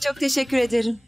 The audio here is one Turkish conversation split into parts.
Çok teşekkür ederim.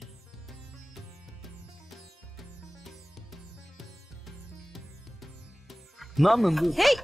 Namlın dur. Hey!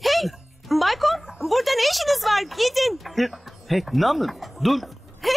Hey! Baykon burada ne işiniz var? Gidin. Hey Namlın dur.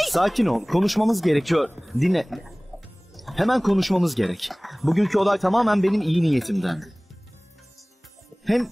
Sakin ol. Konuşmamız gerekiyor. Dinle. Hemen konuşmamız gerek. Bugünkü olay tamamen benim iyi niyetimden. Hem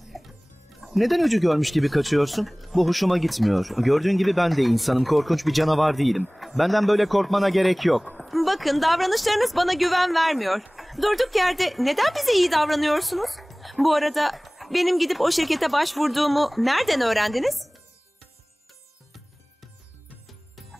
neden öcü görmüş gibi kaçıyorsun? Bu hoşuma gitmiyor. Gördüğün gibi ben de insanım. Korkunç bir canavar değilim. Benden böyle korkmana gerek yok. Bakın davranışlarınız bana güven vermiyor. Durduk yerde neden bize iyi davranıyorsunuz? Bu arada benim gidip o şirkete başvurduğumu nereden öğrendiniz?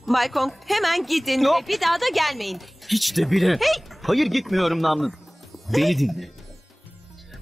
Bay Kong hemen gidin Yok. ve bir daha da gelmeyin. Hiç de bile. Hayır gitmiyorum Namlın. Beni dinle.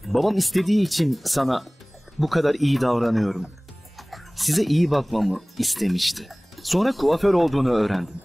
Babam istediği için sana bu kadar iyi davranıyorum. Size iyi bakmamı istemişti. Sonra kuaför olduğunu öğrendim.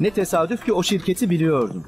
Ne tesadüf ki o şirketi biliyordum.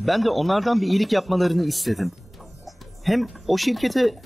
Ben de onlardan bir iyilik yapmalarını istedim. Hem o şirkete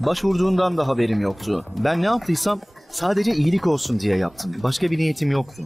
başvurduğundan da haberim yoktu. Ben ne yaptıysam sadece iyilik olsun diye yaptım. Başka bir niyetim yoktu.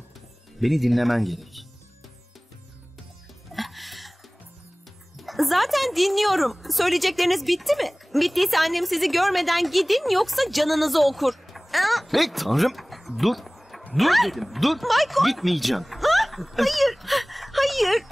Beni dinlemen gerek. Zaten dinliyorum. Söyleyecekleriniz bitti mi? Bittiyse annem sizi görmeden gidin yoksa canınızı okur. Aa, Hey tanrım dur. Dur dedim dur. Gitmeyeceğim. Hayır.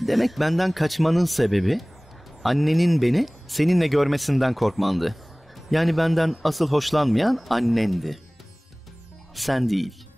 Demek benden kaçmanın sebebi annenin beni seninle görmesinden korkmandı. Yani benden asıl hoşlanmayan annendi. Sen değil.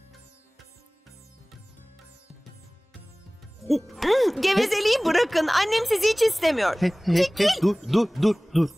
Gevezeliği bırakın. Annem sizi hiç istemiyor. He, he, he, dur dur dur dur.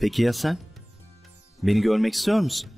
Peki ya sen? Beni görmek istiyor musun?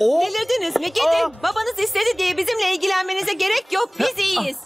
O Delirdiniz mi? Gidin. Babanız istedi diye bizimle ilgilenmenize gerek yok. Biz iyiyiz.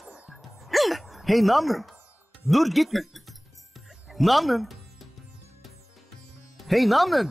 Hey Namlın. Dur gitme. Namlın. Hey Namlın.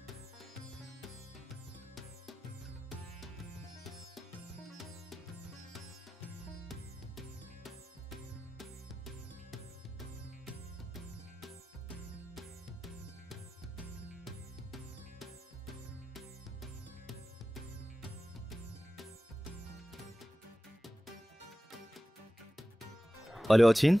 Alo Atin.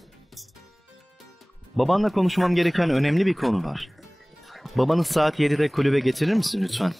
Babanla konuşmam gereken önemli bir konu var. Babanı saat 7'de kulübe getirir misin lütfen?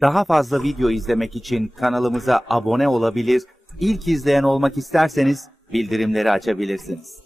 Daha fazla video izlemek için kanalımıza abone olabilir, ilk izleyen olmak isterseniz bildirimleri açabilirsiniz.